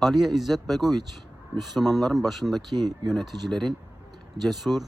Aliye İzzet Begoviç, Müslümanların başındaki yöneticilerin cesur,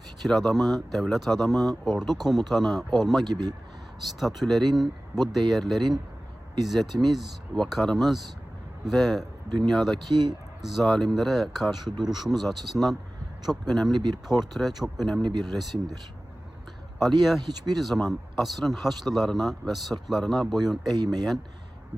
fikir adamı, devlet adamı, ordu komutanı olma gibi statülerin, bu değerlerin izzetimiz, vakarımız ve dünyadaki zalimlere karşı duruşumuz açısından çok önemli bir portre, çok önemli bir resimdir. Aliye hiçbir zaman asrın Haçlılarına ve Sırplarına boyun eğmeyen,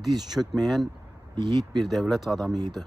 diz çökmeyen yiğit bir devlet adamıydı.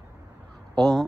O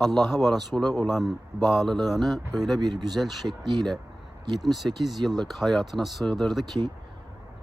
Allah'a ve Resulü olan bağlılığını öyle bir güzel şekliyle 78 yıllık hayatına sığdırdı ki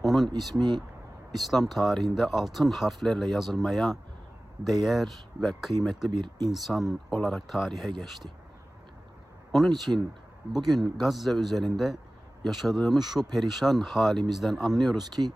onun ismi İslam tarihinde altın harflerle yazılmaya değer ve kıymetli bir insan olarak tarihe geçti. Onun için bugün Gazze özelinde yaşadığımız şu perişan halimizden anlıyoruz ki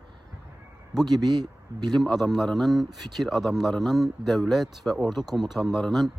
bu gibi bilim adamlarının, fikir adamlarının, devlet ve ordu komutanlarının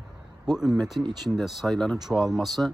bu ümmetin içinde sayıların çoğalması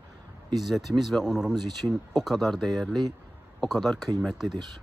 izzetimiz ve onurumuz için o kadar değerli, o kadar kıymetlidir.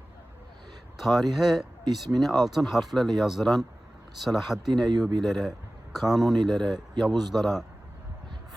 Tarihe ismini altın harflerle yazdıran Selahaddin Eyyubilere, Kanunilere, Yavuzlara,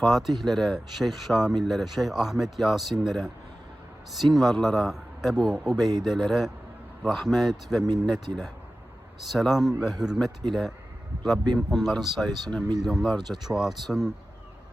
Fatihlere, Şeyh Şamillere, Şeyh Ahmet Yasinlere, Sinvarlara, Ebu Ubeydelere rahmet ve minnet ile, selam ve hürmet ile Rabbim onların sayısını milyonlarca çoğaltsın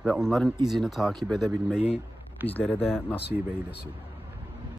ve onların izini takip edebilmeyi bizlere de nasip eylesin.